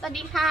สวัสดีค่ะ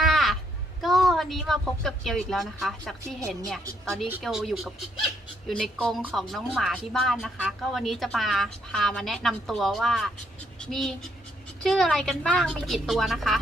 ก็วันนี้มาพบกับเกลอีกแล้วนะคะ จากที่เห็นเนี่ย ตอนนี้เกลอยู่กับอยู่ในกรงของน้องหมาที่บ้านนะคะ ก็วันนี้จะมาพามาแนะนำตัวว่า มีชื่ออะไรกันบ้างมีกี่ตัวนะคะ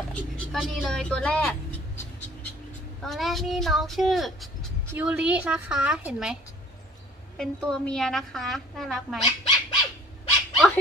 ก็นี่เลยตัวแรก ตัวแรกนี่น้องชื่อยูรินะคะเห็นไหม เป็นตัวเมียนะคะน่ารักไหมโอ้ย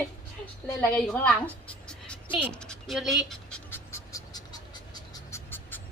เล่นอะไรกันอยู่ข้างหลัง นี่ยูริ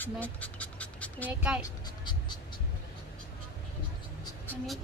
เห็นไหมใกล้อันนี้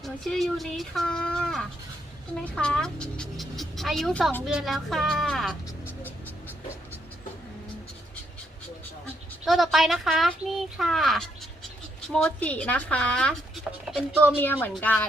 หนูชื่อยูริค่ะ ใช่ไหมคะ อายุสองเดือนแล้วค่ะอืมอะตัวต่อไปนะคะ นี่ค่ะ โมจินะคะ เป็นตัวเมียเหมือนกัน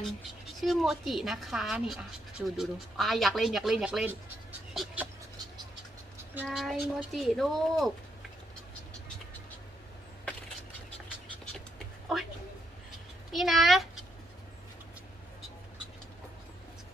ชื่อโมจินะคะ นี่อะ ดูดูดูอะอยากเล่นอยากเล่นอยากเล่น นายโมจิลูก โอ๊ยนี่นะ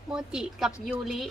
โมจิกับยูริ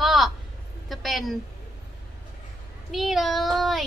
ก็จะเป็น นี่เลย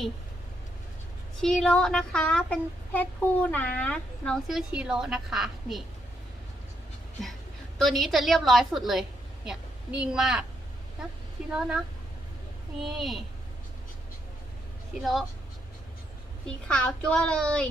ชิโร่นะคะ เป็นเพศผู้นะ น้องชื่อชิโร่นะคะ นี่ ตัวนี้จะเรียบร้อยสุดเลย นิ่งมากนะชิโร่นะนี่ชิโร่สีขาวจั่วเลย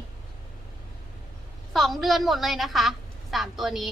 สองเดือนหมดเลยนะคะสามตัวนี้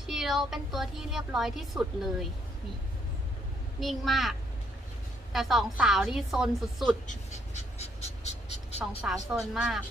ชิโร่เป็นตัวที่เรียบร้อยที่สุดเลยนี่นิ่งมาก แต่สองสาวนี่โซนสุดๆสองสาวโซนมาก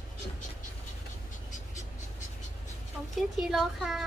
ผมชื่อชิโร่ค่ะ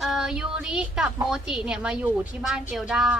เอ่อยูริกับโมจิเนี่ยมาอยู่ที่บ้านเกลได้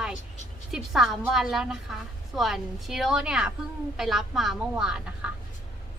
13 วันแล้วนะคะ ส่วนชิโร่เนี่ยเพิ่งไปรับมาเมื่อวานนะคะ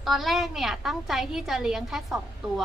ตอนแรกเนี่ยตั้งใจที่จะเลี้ยงแค่ 2 ตัว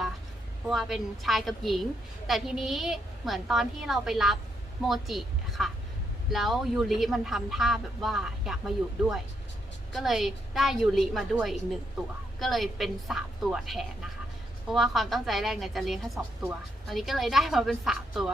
เพราะว่าเป็นชายกับหญิง แต่ทีนี้เหมือนตอนที่เราไปรับโมจิค่ะ แล้วยูริมันทำท่าแบบว่าอยากมาอยู่ด้วย ก็เลยได้ยูริมาด้วยอีกหนึ่งตัว ก็เลยเป็นสามตัวแทนนะคะ เพราะว่าความตั้งใจแรกเนี่ยจะเลี้ยงแค่สองตัว ตอนนี้ก็เลยได้มาเป็นสามตัว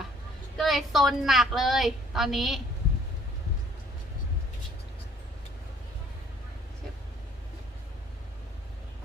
ก็เลยโซนหนักเลย ตอนนี้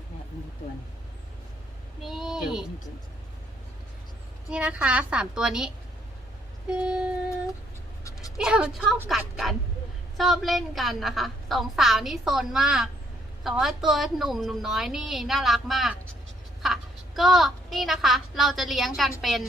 เนี่ยมีตัวนี้นี่เจอมีตัวนี่นะคะสามตัวนี้คือเนี่ยมันชอบกัดกัน ชอบเล่นกันนะคะสองสาวนี่โซนมากแต่ว่าตัวหนุ่มหนุ่มน้อยนี่น่ารักมากค่ะ ก็นี่นะคะ เราจะเลี้ยงกันเป็น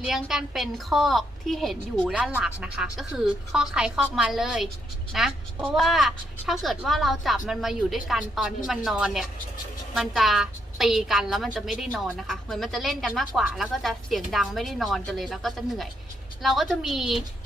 เลี้ยงกันเป็นคอกที่เห็นอยู่ด้านหลังนะคะ ก็คือคอกใครคอกมันเลยนะ เพราะว่าถ้าเกิดว่าเราจับมันมาอยู่ด้วยกันตอนที่มันนอนเนี่ย มันจะตีกันแล้วมันจะไม่ได้นอนนะคะ เหมือนมันจะเล่นกันมากกว่า แล้วก็จะเสียงดังไม่ได้นอนกันเลย แล้วก็จะเหนื่อย เราก็จะมี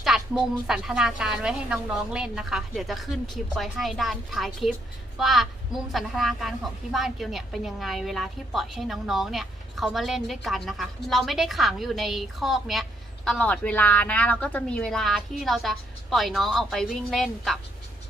จัดมุมสันทนาการไว้ให้น้องๆเล่นนะคะ เดี๋ยวจะขึ้นคลิปไว้ให้ด้านท้ายคลิป ว่ามุมสันทนาการของที่บ้านเกียวเนี่ยเป็นยังไงเวลาที่ปล่อยให้น้องๆเนี่ยเขามาเล่นด้วยกันนะคะ เราไม่ได้ขังอยู่ในคอกเนี้ยตลอดเวลานะเราก็จะมีเวลาที่เราจะปล่อยน้องออกไปวิ่งเล่นกับ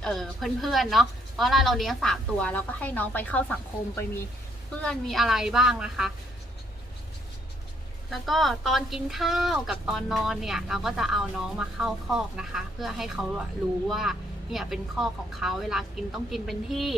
เออเพื่อนๆเนาะเพราะเวลาเราเลี้ยงสามตัว เราก็ให้น้องไปเข้าสังคมไปมีเพื่อนมีอะไรบ้างนะคะ แล้วก็ตอนกินข้าวกับตอนนอนเนี่ย เราก็จะเอาน้องมาเข้าคอกนะคะ เพื่อให้เขารู้ว่าเนี่ยเป็นคอกของเขาเวลากินต้องกินเป็นที่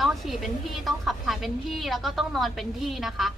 ต้องฉี่เป็นที่ต้องขับถ่ายเป็นที่แล้วก็ต้องนอนเป็นที่นะคะ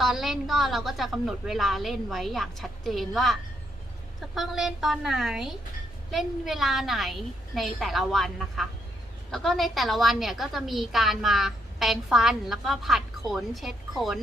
ตอนเล่นก็เราก็จะกำหนดเวลาเล่นไว้อย่างชัดเจนว่า จะต้องเล่นตอนไหน เล่นเวลาไหนในแต่ละวันนะคะ แล้วก็ในแต่ละวันเนี่ยก็จะมีการมาแปรงฟันแล้วก็ผัดขน เช็ดขน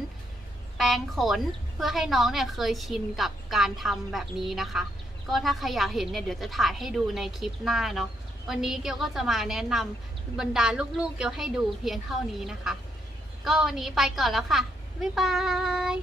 แปรงขนเพื่อให้น้องเนี่ยเคยชินกับการทำแบบนี้นะคะ ก็ถ้าใครอยากเห็นเนี่ยเดี๋ยวจะถ่ายให้ดูในคลิปหน้าเนาะวันนี้เกียวก็จะมาแนะนำบรรดาลูกๆ เกียวให้ดูเพียงเท่านี้นะคะ ก็วันนี้ไปก่อนแล้วค่ะบ๊ายบาย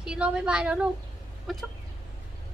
ชิโร่บ๊ายบายแล้วลูกมาชุบ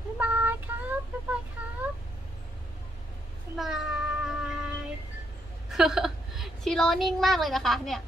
บ๊ายบายครับบ๊ายบายครับบ๊ายบายชิโร่นิ่งมากเลยนะคะ เนี่ย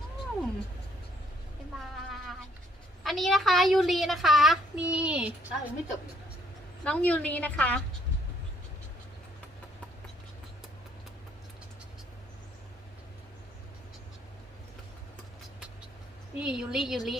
อืมบ๊ายบาย อันนี้นะคะยูรีนะคะ นี่อ้าวยังไม่จบน้องยูรีนะคะ นี่ยูริยูริ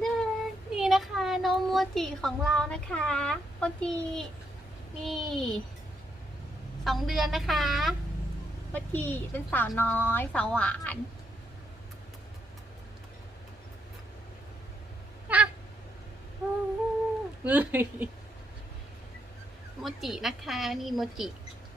เดินนี่นะคะน้องโมจิของเรานะคะโมจินี่สองเดือนนะคะโมจิเป็นสาวน้อยสาวหวานอะ เฮ้ยโมจินะคะนี่โมจิ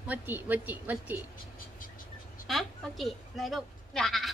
โมจิโมจิโมจิฮะโมจิอะไรลูกอะ